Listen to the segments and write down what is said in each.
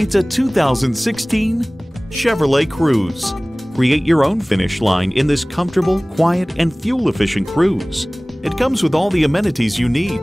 It's a 2016 Chevrolet Cruze. Create your own finish line in this comfortable, quiet, and fuel-efficient Cruze. It comes with all the amenities you need.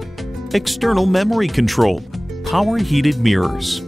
External memory control, power heated mirrors,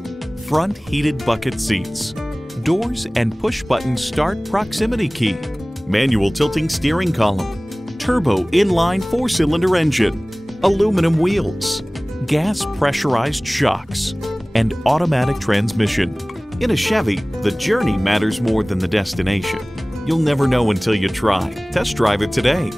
front heated bucket seats, doors and push-button start proximity key, manual tilting steering column, turbo inline four-cylinder engine, aluminum wheels, gas pressurized shocks, and automatic transmission. In a Chevy, the journey matters more than the destination. You'll never know until you try. Test drive it today.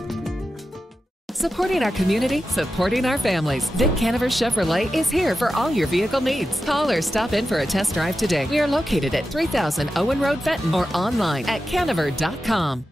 Supporting our community, supporting our families. Vic Canever Chevrolet is here for all your vehicle needs. Call or stop in for a test drive today. We are located at 3000 Owen Road, Fenton, or online at canever.com.